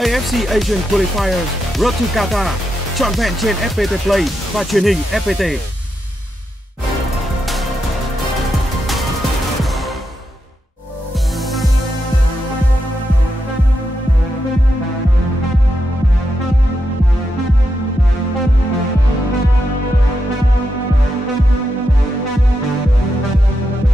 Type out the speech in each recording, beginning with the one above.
AFC Asian Qualifiers Road to Qatar, trọn vẹn trên FPT Play và truyền hình FPT.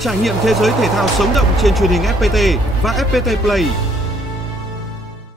Trải nghiệm thế giới thể thao sống động trên truyền hình FPT và FPT Play.